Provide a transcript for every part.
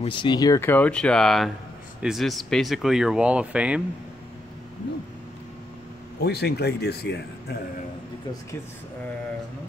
We see here, Coach, uh, is this basically your wall of fame? No. We think like this, yeah. Uh, because kids, uh, no?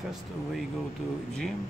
first we go to gym.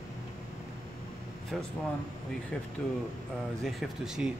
First one, we have to, uh, they have to see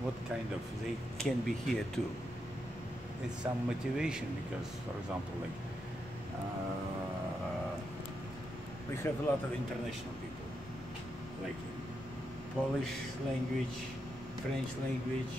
what kind of, they can be here too. It's some motivation because, for example, like, uh, we have a lot of international people, like Polish language, French language,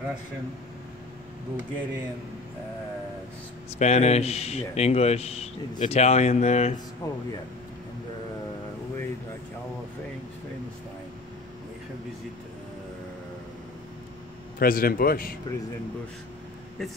Russian, Bulgarian, uh, Spanish, yeah. English, It's- Italian there. It's all yeah. And uh, way like our famous famous time, we have visit uh, President Bush. President Bush. It's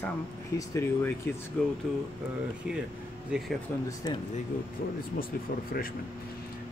some history where kids go to uh, here. They have to understand. They go. For, it's mostly for freshmen.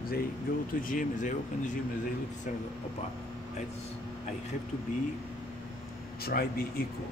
They go to gym. They open the gym. They look at something. Opa. I have to be. Try be equal.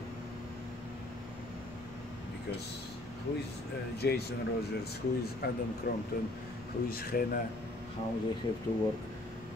Because who is uh, Jason Rogers? Who is Adam Crompton? Who is Hannah? How they have to work?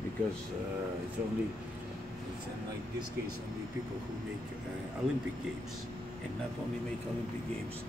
Because uh, it's only it's in like this case only people who make uh, Olympic Games, and not only make Olympic Games,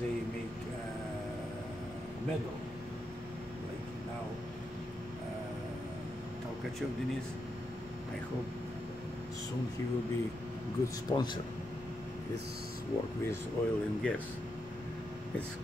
they make uh, medal. Like now, Talkachev Denis, I hope soon he will be good sponsor. His work with oil and gas. It's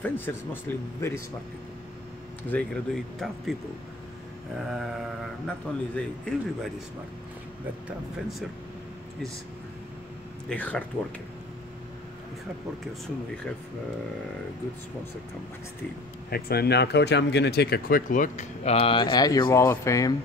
fencers mostly very smart people. They graduate tough people. Uh, not only they, everybody is smart, but tough fencer is a hard worker. A hard worker. Soon we have uh, good sponsor come team. Excellent. Now, Coach, I'm going to take a quick look uh, Yes, at your Wall of Fame.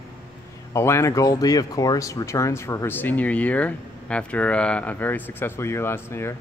Alanna Goldie, of course, returns for her senior year after uh, a very successful year last year.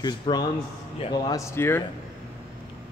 She was bronze Yeah. the last year. Yeah.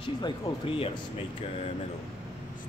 She's like all three years make uh, medal,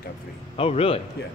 top three. Oh, really? Yeah.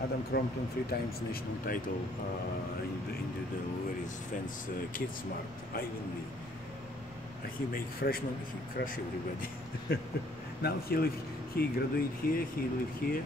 Adam Crompton three times national title uh, in the, in the, the where is fence uh, kid smart Ivan Lee. He make freshman he crush everybody. now he live he graduate here he live here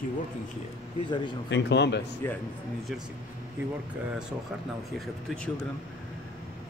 he working here. He's original In Columbus. Yeah, in New Jersey. He work uh, so hard now. He have two children.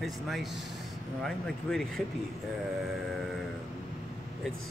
It's nice. You know, I'm like very happy. Uh, it's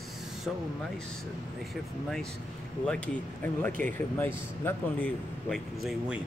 so nice. I have nice, lucky. I'm lucky. I have nice. Not only like they win.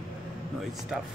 No, it's tough,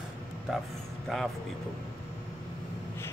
tough, tough people.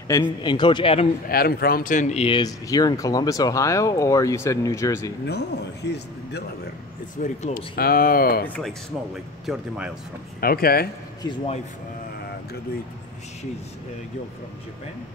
And, and Coach Adam Adam Crompton is here in Columbus, Ohio, or you said New Jersey? No, he's Delaware. It's very close here. Oh, It's like small, like 30 miles from here. okay. His wife uh, graduate. She's a girl from Japan,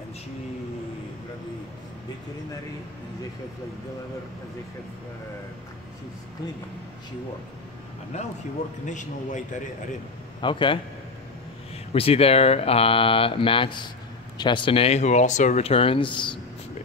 and she graduated veterinary. And they have like Delaware. and They have uh, his clinic. She work, and now he work nationwide are- arena. Okay. We see there uh, Max Chastanet, who also returns.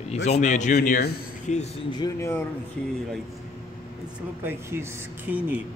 He's only a junior. He's, he's a junior. He like it look like he's skinny,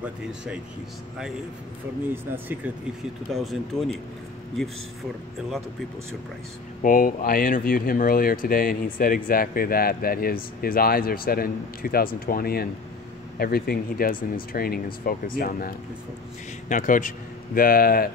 but inside he's. I for me it's not secret if he 2020 gives for a lot of people surprise. Well, I interviewed him earlier today, and he said exactly that. That his his eyes are set in 2020, and everything he does in his training is focused on that. Now, Coach, the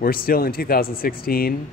we're still in 2016.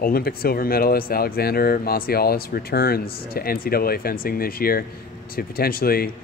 Olympic silver medalist Alexander Massialas returns to NCAA fencing this year to potentially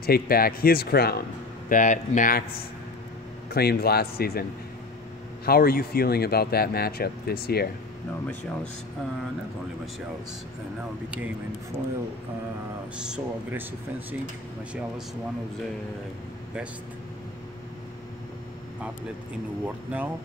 take back his crown that Max claimed last season. How are you feeling about that matchup this year? No, Michels, uh, not only Michels, uh, now became in foil uh, so aggressive fencing. Michels one of the best athlete in the world now.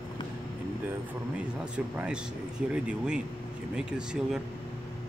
And uh, for me, it's not surprise. He already win. He make it silver,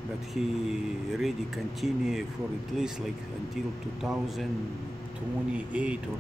but he already continue for at least like until 2028 or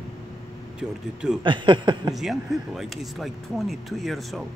32. With young people, like it's like 22 years old.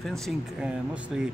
Fencing uh, mostly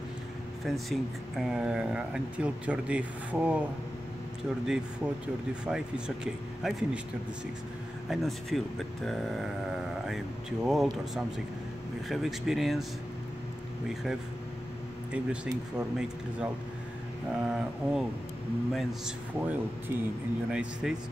fencing uh, until 34, 34, 35 is okay. I finished 36. I don't feel, but uh, I am too old or something. We have experience. We have everything for make it result. Uh, all men's foil team in the United States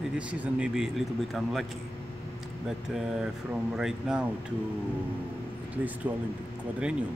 This season maybe a little bit unlucky, but uh, from right now to at least to Olympic quadrennium,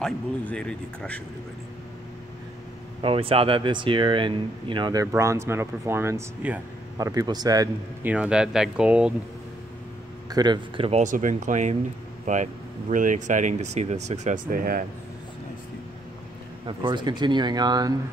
I believe they already crush everybody. Well, we saw that this year in you know their bronze medal performance. Yeah. A lot of people said you know that that gold could have could have also been claimed, but really exciting to see the success they had. Nice. Of course, continuing on,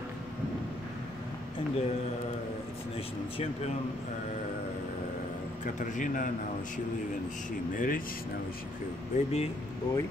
And uh, it's national champion. Uh, Katarzyna now she live and she married. Now she have baby boy,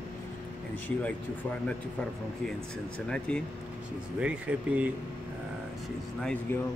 and she like too far, not too far from here in Cincinnati. She's very happy. Uh, she's nice girl.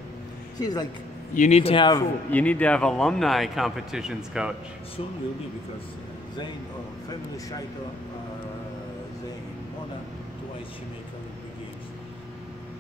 She's like you need to have you need to have alumni competitions, coach. Soon will be because uh, Zayn or family Shaito, uh, Zayn Mona, twice she make Olympic Games.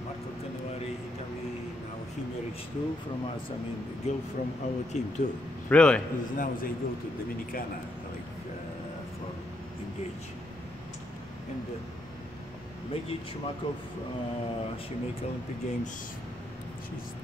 Marco Cannavaro, Italy, now he married too from us, I mean, girl from our team too. Really? Because now they go to Dominicana, like, uh, for engage. And uh, Maggie Chumakov, uh, she make Olympic Games. She's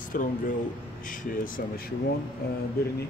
strong girl. She some she won uh, Bernie.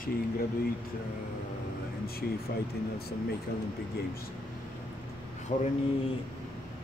She graduate uh, and she fight in also make Olympic Games. Horny,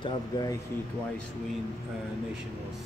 tough guy. He twice win uh, nationals.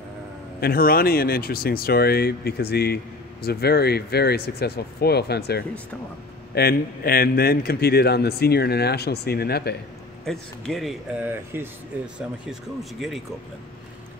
Uh, And Harani, an interesting story because he was a very very successful foil fencer, he's talent. and and then competed on the senior international scene in Epee. It's Gary, uh, his, uh, some, his coach, Gary Copeland.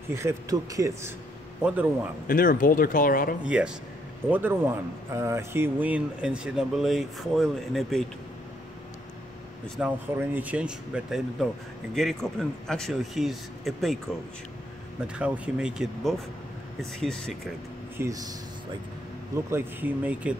He have two kids. Other one, And they're in Boulder, Colorado. yes. Other one, uh, he win NCAA foil in AP2. It's now for any change, but I don't know. And Gary Copeland, actually, he's epee coach. But how he make it both, it's his secret. He's like, look like he make it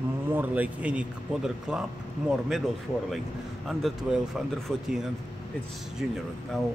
more like any other club, more medal for like under 12, under 14, and it's junior. Now,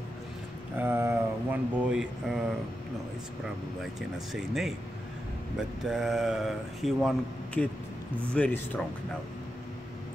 uh, one boy, uh, no, it's probably I cannot say name, but uh, he one kid very strong now.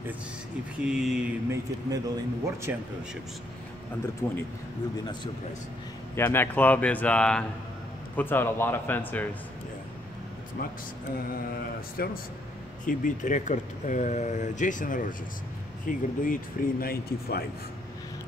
It's if he make it medal in world championships under 20, will be not surprised. Yeah, and that club is uh, puts out a lot of fencers. Yeah, it's Max uh, Stearns. He beat record uh, Jason Rogers. He graduated 395.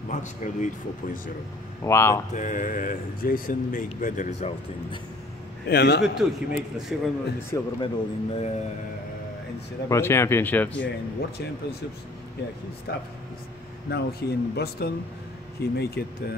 Max graduated 4.0. Wow. But uh, Jason make better result in. Yeah, He's good too. He make the silver, the silver medal in uh, NCAA. World Championships. Yeah, in World Championships. Yeah, he's tough. He's, now he in Boston. He make it uh,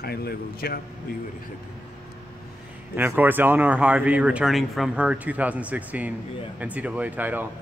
high level job. We very happy. And of course, Eleanor Harvey returning from her 2016 Yeah. NCAA title.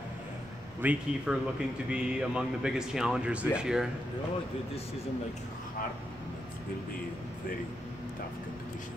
Lee Kiefer looking to be among the biggest challengers this Yeah. year. Oh, this season like hard. It will be very tough competition.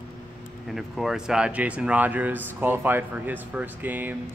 And of course, uh, Jason Rogers qualified for his first games.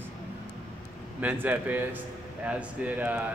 Men's epeeist, as did uh,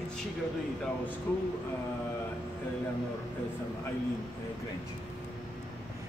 And she graduated our school, uh, Eleanor, uh, Eileen uh, Grench.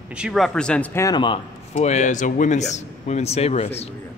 and she represents Panama for as a women's Yeah. women's saberist. Saber, yeah.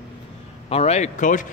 All right, coach.